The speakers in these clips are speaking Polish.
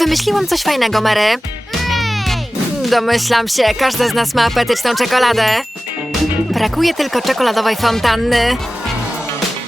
Wymyśliłam coś fajnego, Mary. Domyślam się, każda z nas ma apetyczną czekoladę. Brakuje tylko czekoladowej fontanny.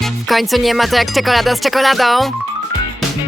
W końcu nie ma to jak czekolada z czekoladą.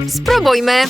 Spróbujmy.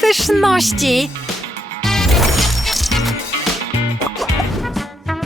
Pyszności.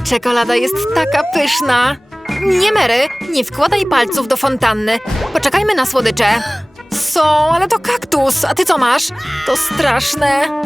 Czekolada jest taka pyszna. Nie, Mary, nie wkładaj palców do fontanny. Poczekajmy na słodycze. Są, ale to kaktus. A ty co masz? To straszne.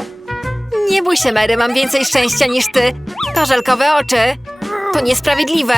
Nie bój się, Mary, mam więcej szczęścia niż ty. To żelkowe oczy. To niesprawiedliwe.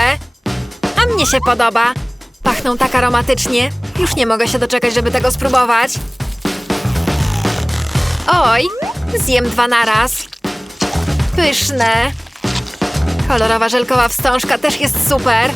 A mnie się podoba. Pachną tak aromatycznie. Już nie mogę się doczekać, żeby tego spróbować. Oj, zjem dwa naraz. Pyszne. Kolorowa żelkowa wstążka też jest super.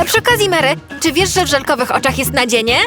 A przy okazji, Mary, czy wiesz, że w żelkowych oczach jest nadzienie?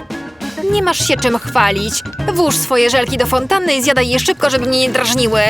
Nie masz się czym chwalić. Włóż swoje żelki do fontanny i zjadaj je szybko, żeby mnie nie drażniły.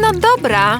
No dobra.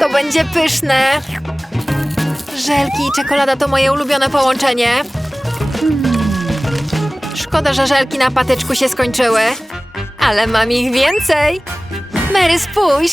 To będzie pyszne. Żelki i czekolada to moje ulubione połączenie. Szkoda, że żelki na patyczku się skończyły. Ale mam ich więcej. Mary, spójrz.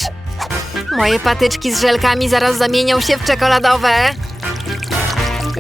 Moje patyczki z żelkami zaraz zamienią się w czekoladowe.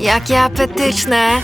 Jakie apetyczne.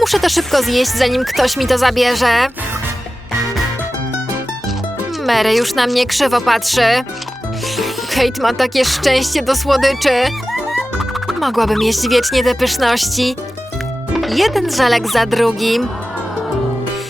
Muszę to szybko zjeść, zanim ktoś mi to zabierze. Mary już na mnie krzywo patrzy. Kate ma takie szczęście do słodyczy. Mogłabym jeść wiecznie te pyszności. Jeden żelek za drugim.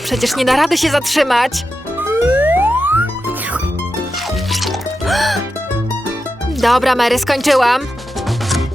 Przecież nie da rady się zatrzymać. Dobra, Mary, skończyłam.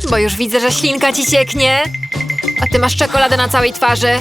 Bo już widzę, że ślinka ci cieknie. A ty masz czekoladę na całej twarzy.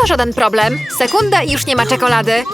To żaden problem. Sekunda i już nie ma czekolady.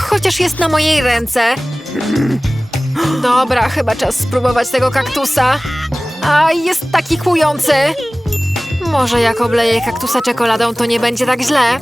Chociaż jest na mojej ręce. Dobra, chyba czas spróbować tego kaktusa. A, jest taki kłujący. Może jak obleję kaktusa czekoladą, to nie będzie tak źle.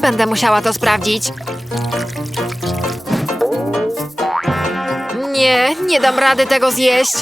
Będę musiała to sprawdzić. Nie, nie dam rady tego zjeść.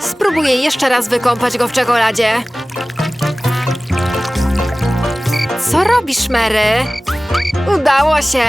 Spróbuję jeszcze raz wykąpać go w czekoladzie. Co robisz, Mary? Udało się!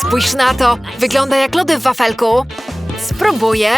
Spójrz na to, wygląda jak lody w wafelku. Spróbuję.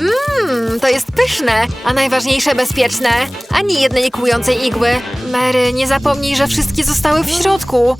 Mmm, to jest pyszne, a najważniejsze bezpieczne. Ani jednej kłującej igły. Mary, nie zapomnij, że wszystkie zostały w środku.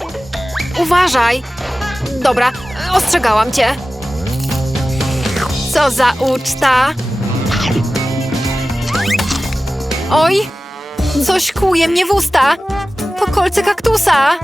Uważaj. Dobra, ostrzegałam cię. Co za uczta! Oj! Coś kłuje mnie w usta! To kolce kaktusa!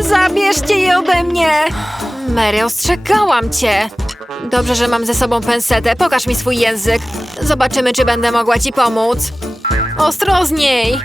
Zabierzcie je ode mnie! Mary, ostrzegałam cię! Dobrze, że mam ze sobą pensetę. Pokaż mi swój język. Zobaczymy, czy będę mogła ci pomóc. Ostrożniej!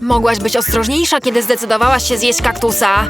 Mogłaś być ostrożniejsza, kiedy zdecydowałaś się zjeść kaktusa.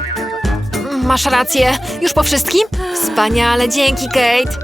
Masz rację. Już po wszystkim? Wspaniale, dzięki, Kate.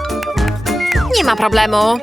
Nie ma problemu.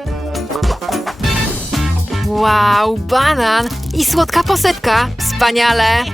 Wow, banan i słodka posypka. Wspaniale.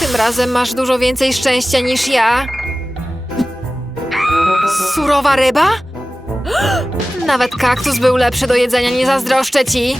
Tym razem masz dużo więcej szczęścia niż ja. Surowa ryba? Nawet kaktus był lepszy do jedzenia, nie zazdroszczę ci.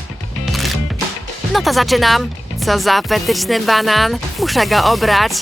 No to zaczynam. Co za apetyczny banan. Muszę go obrać.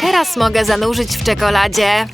Teraz mogę zanurzyć w czekoladzie.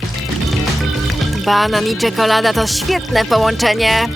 Banan i czekolada to świetne połączenie.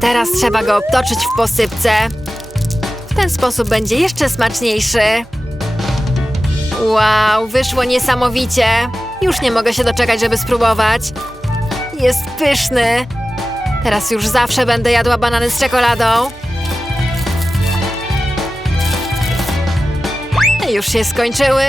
Teraz trzeba go obtoczyć w posypce. W ten sposób będzie jeszcze smaczniejszy. Wow, wyszło niesamowicie. Już nie mogę się doczekać, żeby spróbować. Jest pyszny. Teraz już zawsze będę jadła banany z czekoladą. Już się skończyły.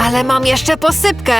Ale mam jeszcze posypkę.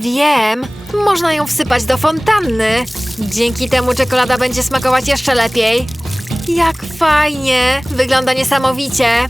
Wiem, można ją wsypać do fontanny. Dzięki temu czekolada będzie smakować jeszcze lepiej. Jak fajnie! Wygląda niesamowicie.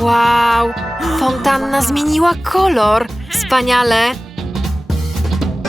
Wow! Fontanna zmieniła kolor. Wspaniale.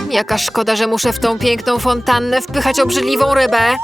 Jaka szkoda, że muszę w tą piękną fontannę wpychać obrzydliwą rybę.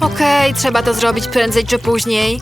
Okej, trzeba to zrobić prędzej czy później.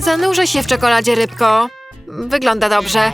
Zanurzę się w czekoladzie, rybko. Wygląda dobrze.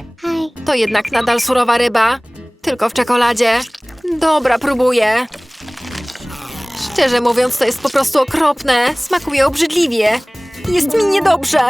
To jednak nadal surowa ryba. Tylko w czekoladzie. Dobra, próbuję. Szczerze mówiąc, to jest po prostu okropne. Smakuje obrzydliwie. Jest mi niedobrze.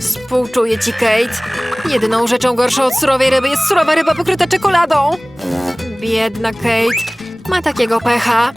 Współczuję ci, Kate. Jedyną rzeczą gorszą od surowej ryby jest surowa ryba pokryta czekoladą. Biedna Kate. Ma takiego pecha.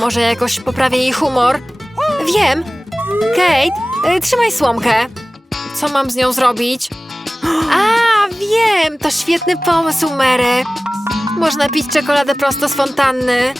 Może jakoś poprawię jej humor? Wiem. Kate, y, trzymaj słomkę. Co mam z nią zrobić? A, wiem! To świetny pomysł, Mary. Można pić czekoladę prosto z fontanny.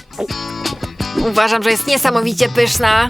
Uważam, że jest niesamowicie pyszna.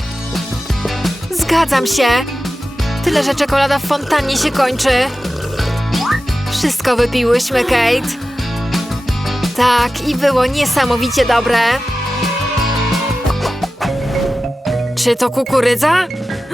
Zgadzam się. Tyle, że czekolada w fontannie się kończy. Wszystko wypiłyśmy, Kate. Tak, i było niesamowicie dobre. Czy to kukurydza?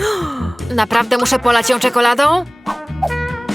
Naprawdę muszę polać ją czekoladą?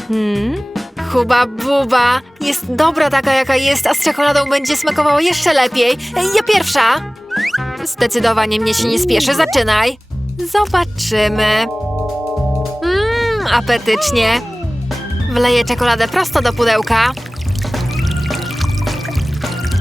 Hmm? Huba buba. Jest dobra taka, jaka jest, a z czekoladą będzie smakowało jeszcze lepiej. Ej, Ja pierwsza. Zdecydowanie mnie się nie spieszy. Zaczynaj. Zobaczymy. Mmm, apetycznie. Wleję czekoladę prosto do pudełka.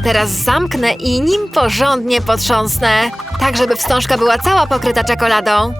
Teraz zamknę i nim porządnie potrząsnę, tak żeby wstążka była cała pokryta czekoladą.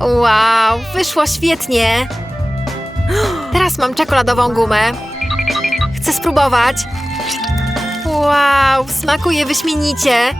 Wow, wyszło świetnie. Teraz mam czekoladową gumę. Chcę spróbować. Wow, smakuje wyśmienicie.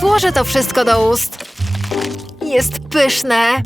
Włożę to wszystko do ust. Jest pyszne.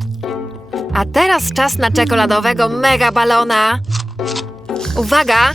A teraz czas na czekoladowego mega balona. Uwaga!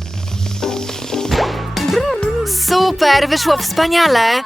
Super, wyszło wspaniale.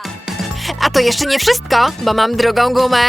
A to jeszcze nie wszystko, bo mam drugą gumę.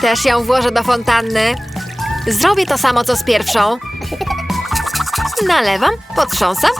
Też ją włożę do fontanny. Zrobię to samo, co z pierwszą. Nalewam, potrząsam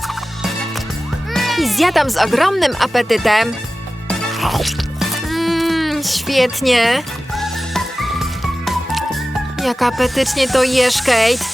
i zjadam z ogromnym apetytem. Mmm, świetnie. Jak apetycznie to jesz, Kate.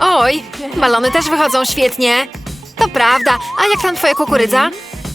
Oj, balony też wychodzą świetnie. To prawda. A jak tam twoja kukurydza?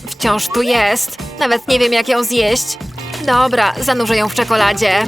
Wciąż tu jest. Nawet nie wiem, jak ją zjeść. Dobra, zanurzę ją w czekoladzie.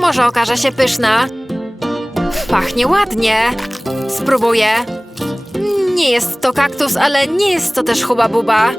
Może okaże się pyszna. Pachnie ładnie. Spróbuję. Nie jest to kaktus, ale nie jest to też huba buba.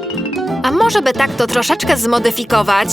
A może by tak to troszeczkę zmodyfikować?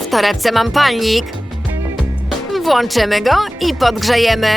W torebce mam palnik. Włączymy go i podgrzejemy.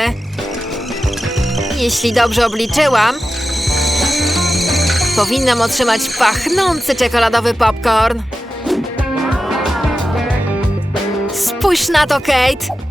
Jeśli dobrze obliczyłam, powinnam otrzymać pachnący czekoladowy popcorn. Spójrz na to, Kate.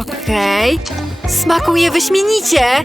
Okej. Smakuje wyśmienicie.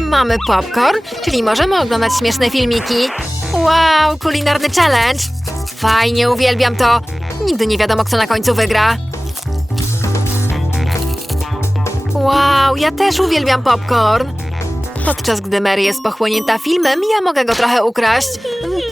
Mamy popcorn, czyli możemy oglądać śmieszne filmiki. Wow, kulinarny challenge. Fajnie, uwielbiam to. Nigdy nie wiadomo, kto na końcu wygra. Wow, ja też uwielbiam popcorn. Podczas gdy Mary jest pochłonięta filmem, ja mogę go trochę ukraść.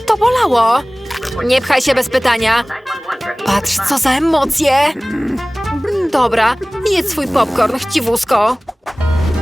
To bolało. Nie pchaj się bez pytania. Patrz, co za emocje. Dobra, jedz swój popcorn, chciwusko.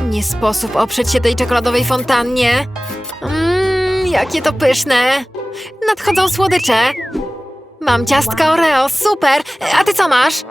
Nie sposób oprzeć się tej czekoladowej fontannie. Mmm, jakie to pyszne. Nadchodzą słodycze. Mam ciastka Oreo, super. A ty co masz?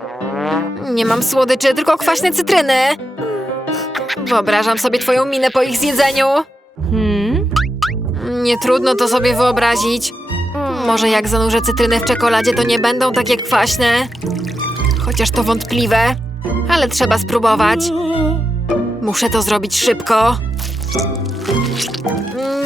Nie mam słodyczy, tylko kwaśne cytryny. Wyobrażam sobie twoją minę po ich zjedzeniu. Hmm? Nie trudno to sobie wyobrazić. Może jak zanurzę cytrynę w czekoladzie, to nie będą takie kwaśne. Chociaż to wątpliwe. Ale trzeba spróbować. Muszę to zrobić szybko.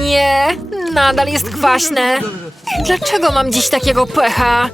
Nie, nadal jest kwaśne. Dlaczego mam dziś takiego pecha?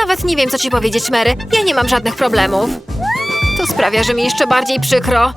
Nawet nie wiem, co ci powiedzieć, Mary. Ja nie mam żadnych problemów. To sprawia, że mi jeszcze bardziej przykro.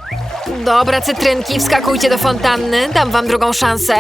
Dobra, cytrynki, wskakujcie do fontanny. Dam wam drugą szansę.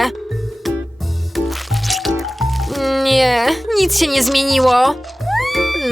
Nie, nic się nie zmieniło.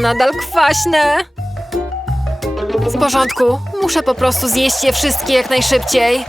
Nadal kwaśne. W porządku, muszę po prostu zjeść je wszystkie jak najszybciej.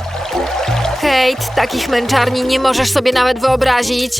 Kate, takich męczarni nie możesz sobie nawet wyobrazić.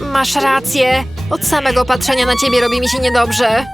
Masz rację. Od samego patrzenia na ciebie robi mi się niedobrze.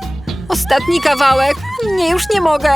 Ostatni kawałek. Nie, już nie mogę.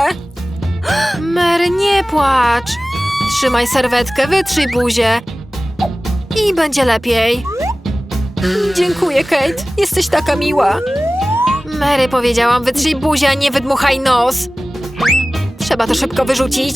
Mary, nie płacz. Trzymaj serwetkę, wytrzyj buzię. I będzie lepiej. Dziękuję, Kate. Jesteś taka miła. Mary, powiedziałam, wytrzyj buzię, a nie wydmuchaj nos. Trzeba to szybko wyrzucić.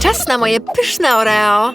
Czas na moje pyszne Oreo.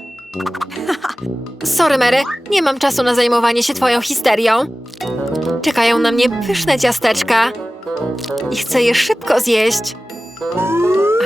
Sorry, Mary, nie mam czasu na zajmowanie się twoją histerią. Czekają na mnie pyszne ciasteczka i chcę je szybko zjeść.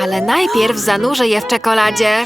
Ale najpierw zanurzę je w czekoladzie.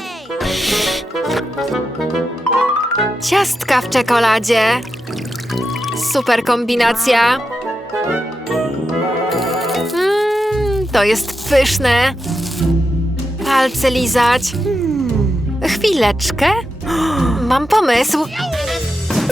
Ciastka w czekoladzie. Super kombinacja. Mmm, to jest pyszne. Palce lizać. Chwileczkę. Mam pomysł.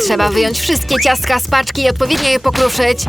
Trzeba wyjąć wszystkie ciastka z paczki i odpowiednio je pokruszyć.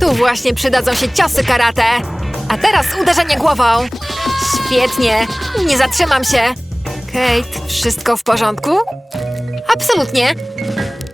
Tu właśnie przydadzą się ciosy karate. A teraz uderzenie głową. Świetnie. Nie zatrzymam się. Kate, wszystko w porządku? Absolutnie.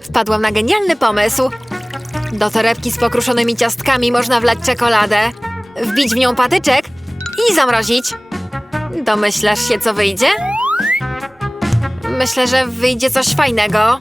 Wpadłam na genialny pomysł. Do torebki z pokruszonymi ciastkami można wlać czekoladę, wbić w nią patyczek i zamrozić. Domyślasz się, co wyjdzie? Myślę, że wyjdzie coś fajnego.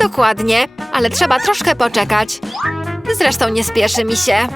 Dokładnie, ale trzeba troszkę poczekać. Zresztą nie spieszy mi się.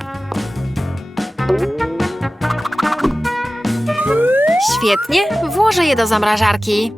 Świetnie, włożę je do zamrażarki.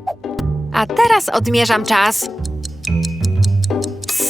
A teraz odmierzam czas.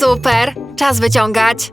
Super, czas wyciągać.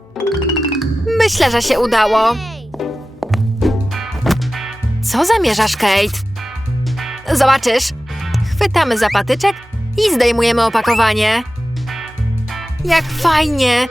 Myślę, że się udało. Co zamierzasz, Kate? Zobaczysz. Chwytamy za patyczek i zdejmujemy opakowanie. Jak fajnie!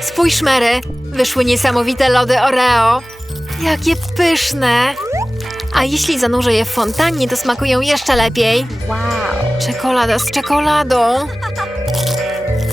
Spójrz, Mary, wyszły niesamowite lody Oreo. Jakie pyszne! A jeśli zanurzę je w fontannie, to smakują jeszcze lepiej. Wow. Czekolada z czekoladą.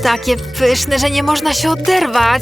Takie pyszne, że nie można się oderwać.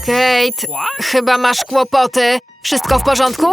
Kate, chyba masz kłopoty. Wszystko w porządku?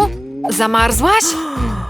Zamarzłaś?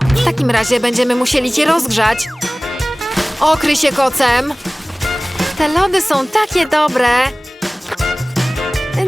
W takim razie będziemy musieli cię rozgrzać. Okryj się kocem. Te lody są takie dobre.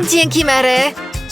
Dzięki, Mary.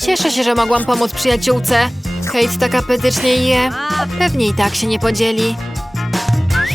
Cieszę się, że mogłam pomóc przyjaciółce. Kate tak apetycznie je. Pewnie i tak się nie podzieli.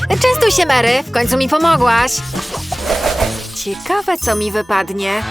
Częstuj się, Mary. W końcu mi pomogłaś. Ciekawe, co mi wypadnie.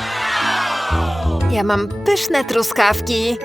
Ja mam pyszne truskawki.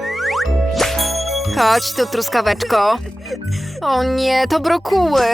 Chodź tu, truskaweczko. O nie, to brokuły.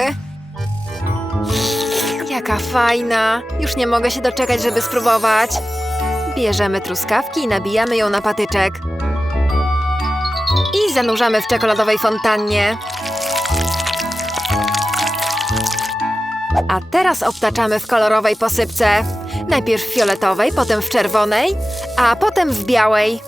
Jaka fajna. Już nie mogę się doczekać, żeby spróbować. Bierzemy truskawki i nabijamy ją na patyczek. I zanurzamy w czekoladowej fontannie. A teraz obtaczamy w kolorowej posypce. Najpierw w fioletowej, potem w czerwonej, a potem w białej.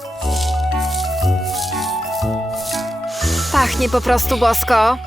Pachnie po prostu bosko.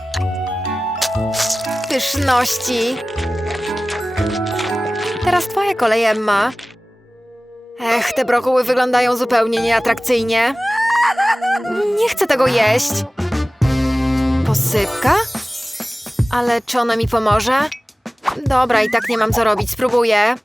Pyszności. Teraz twoja kolej, Emma. Ech, te brokuły wyglądają zupełnie nieatrakcyjnie. Nie chcę tego jeść. Posypka? Ale czy ona mi pomoże? Dobra, i tak nie mam co robić, spróbuję.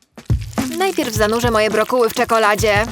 Najpierw zanurzę moje brokuły w czekoladzie.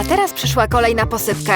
A teraz przyszła kolej na posypkę.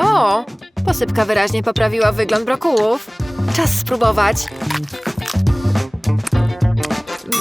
O, posypka wyraźnie poprawiła wygląd brokułów. Czas spróbować.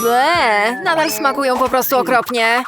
Ble, nadal smakują po prostu okropnie.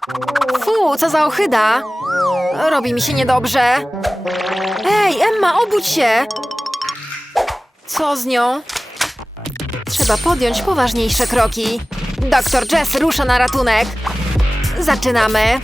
Fu, co za ochyda. Robi mi się niedobrze. Ej, Emma, obudź się! Co z nią? Trzeba podjąć poważniejsze kroki. Doktor Jess rusza na ratunek. Zaczynamy.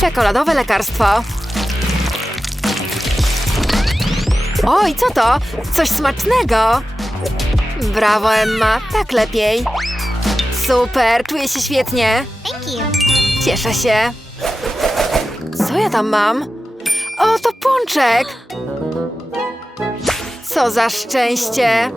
Czekoladowe lekarstwo. Oj, co to? Coś smacznego. Brawo, Emma. Tak lepiej. Super, czuję się świetnie. Cieszę się. Co ja tam mam? O, to pączek! Co za szczęście!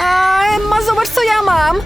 A, Emma, zobacz, co ja mam!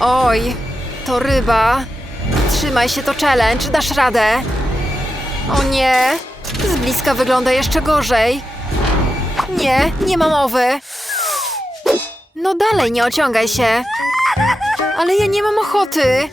Oj, to ryba. Trzymaj się, to challenge, dasz radę. O nie, z bliska wygląda jeszcze gorzej. Nie, nie ma mowy. No dalej, nie ociągaj się. Ale ja nie mam ochoty.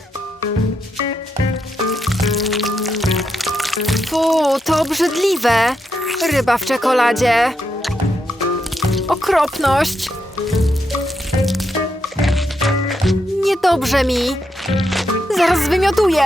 Fu, to obrzydliwe. Ryba w czekoladzie. Okropność. Niedobrze mi. Zaraz zwymiotuję.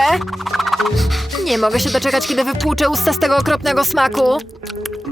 Nie mogę się doczekać, kiedy wypłuczę usta z tego okropnego smaku.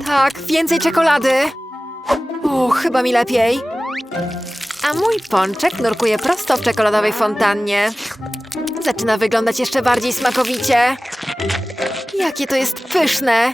Tak, więcej czekolady. Uch, chyba mi lepiej. A mój pączek nurkuje prosto w czekoladowej fontannie. Zaczyna wyglądać jeszcze bardziej smakowicie. Jakie to jest pyszne.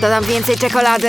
Dodam więcej czekolady.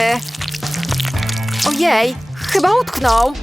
Ojej, chyba utknął.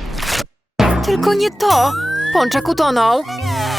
Tylko nie to. Pączek utonął.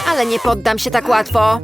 Ale nie poddam się tak łatwo.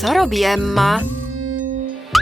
Co robi Emma?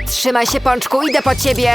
Trzymaj się, pączku, idę po ciebie.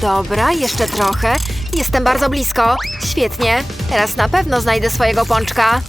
Dobra, jeszcze trochę. Jestem bardzo blisko. Świetnie. Teraz na pewno znajdę swojego pączka.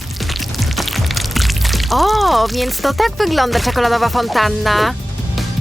O, więc to tak wygląda czekoladowa fontanna.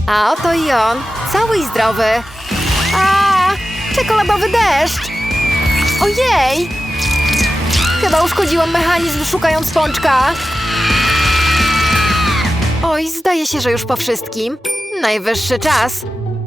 A oto i on, cały i zdrowy. A, czekoladowy deszcz. Ojej! Chyba uszkodziłam mechanizm szukając pączka. Oj, zdaje się, że już po wszystkim. Najwyższy czas.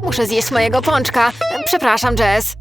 Muszę zjeść mojego pączka. Przepraszam, Jess.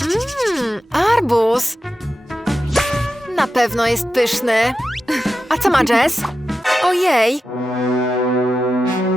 Mmm, arbuz. Na pewno jest pyszny. A co ma Jess? Ojej.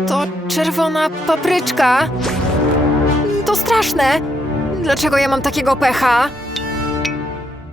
To czerwona papryczka. To straszne. Dlaczego ja mam takiego pecha?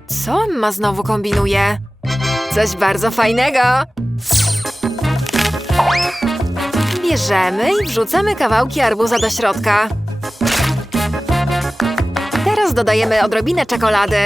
Co Emma znowu kombinuje? Coś bardzo fajnego. Bierzemy i wrzucamy kawałki arbuza do środka. Teraz dodajemy odrobinę czekolady.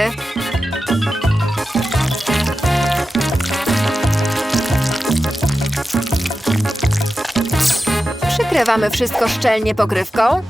Przykrywamy wszystko szczelnie pokrywką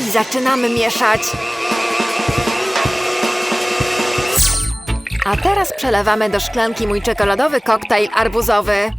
i zaczynamy mieszać. A teraz przelewamy do szklanki mój czekoladowy koktajl arbuzowy.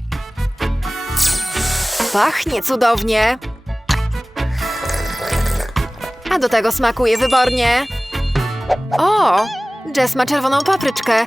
Pachnie cudownie. A do tego smakuje wybornie. O! Jess ma czerwoną papryczkę.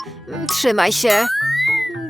Trzymaj się.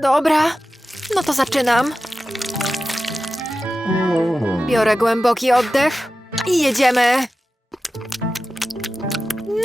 Dobra, no to zaczynam. Biorę głęboki oddech i jedziemy.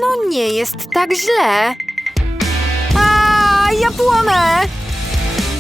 No nie jest tak źle. A, ja płonę!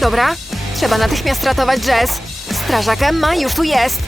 Dobra, trzeba natychmiast ratować Jess. Strażak Emma już tu jest.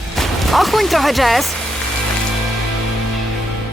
Ochłoń trochę, Jess.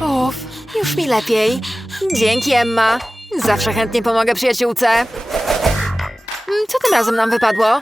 Uff, już mi lepiej. Dzięki, Emma. Zawsze chętnie pomogę przyjaciółce. Mm, Co tym razem nam wypadło?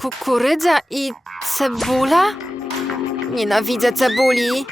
Kukurydza i cebula? Nienawidzę cebuli.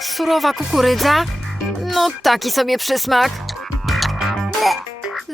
Surowa kukurydza? No taki sobie przysmak.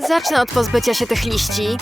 Zacznę od pozbycia się tych liści.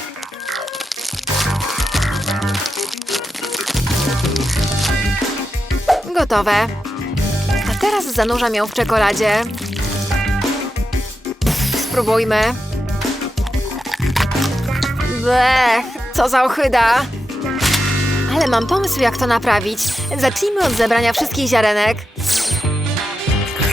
Gotowe. A teraz zanurzam ją w czekoladzie. Spróbujmy. Blech, co za ochyda. Ale mam pomysł, jak to naprawić. Zacznijmy od zebrania wszystkich ziarenek.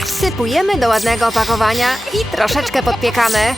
Wsypujemy do ładnego opakowania i troszeczkę podpiekamy.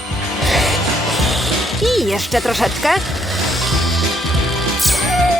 I jeszcze troszeczkę.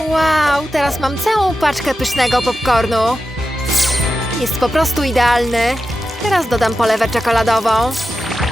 Wow, teraz mam całą paczkę pysznego popcornu. Jest po prostu idealny. Teraz dodam polewę czekoladową.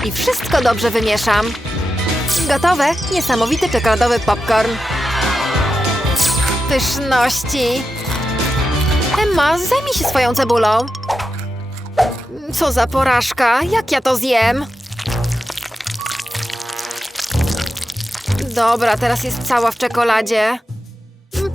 I wszystko dobrze wymieszam. Gotowe. Niesamowity czekoladowy popcorn. Pyszności. Emma, zajmij się swoją cebulą. Co za porażka. Jak ja to zjem? Dobra, teraz jest cała w czekoladzie.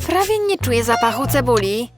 Prawie nie czuję zapachu cebuli.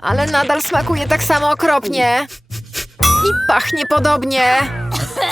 Ale nadal smakuje tak samo okropnie. I pachnie podobnie.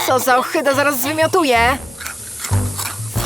Co za ochyda, zaraz zwymiotuję.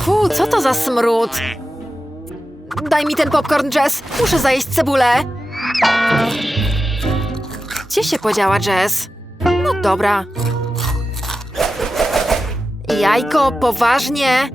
Fu, co to za smród? Daj mi ten popcorn, Jess. Muszę zajeść cebulę. Gdzie się podziała Jess? No dobra. Jajko, poważnie?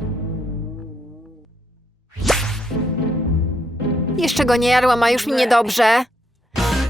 Jeszcze go nie jadłam, a już mi niedobrze.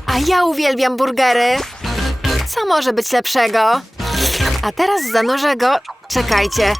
A ja uwielbiam burgery. Co może być lepszego? A teraz zanurzę go... Czekajcie,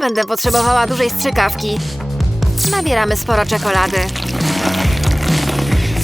będę potrzebowała dużej strzykawki. Nabieramy sporo czekolady.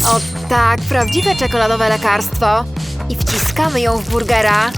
O tak, prawdziwe czekoladowe lekarstwo. I wciskamy ją w burgera.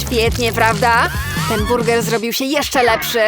Świetnie, prawda? Ten burger zrobił się jeszcze lepszy.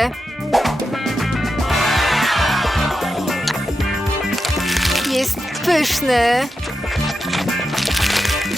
Jest pyszny!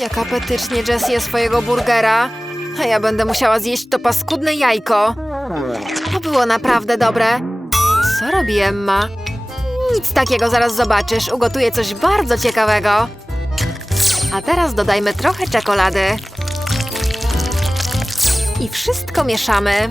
Jak apetycznie Jess je swojego burgera. A ja będę musiała zjeść to paskudne jajko. To było naprawdę dobre. Co robi Emma? Nic takiego, zaraz zobaczysz. Ugotuję coś bardzo ciekawego. A teraz dodajmy trochę czekolady. I wszystko mieszamy.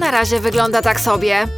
Na razie wygląda tak sobie.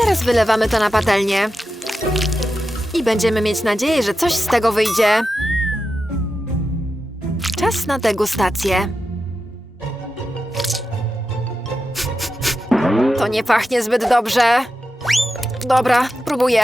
Teraz wylewamy to na patelnię. I będziemy mieć nadzieję, że coś z tego wyjdzie. Czas na degustację. To nie pachnie zbyt dobrze. Dobra, próbuję.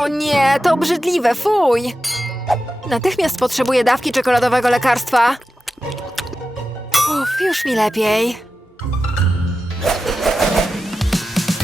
O nie, to obrzydliwe, fuj! Natychmiast potrzebuję dawki czekoladowego lekarstwa. Uff, już mi lepiej.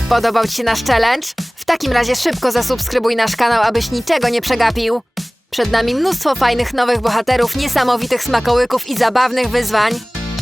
Podobał Ci się nasz challenge? W takim razie szybko zasubskrybuj nasz kanał, abyś niczego nie przegapił. Przed nami mnóstwo fajnych nowych bohaterów, niesamowitych smakołyków i zabawnych wyzwań.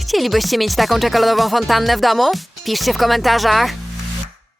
Chcielibyście mieć taką czekoladową fontannę w domu? Piszcie w komentarzach.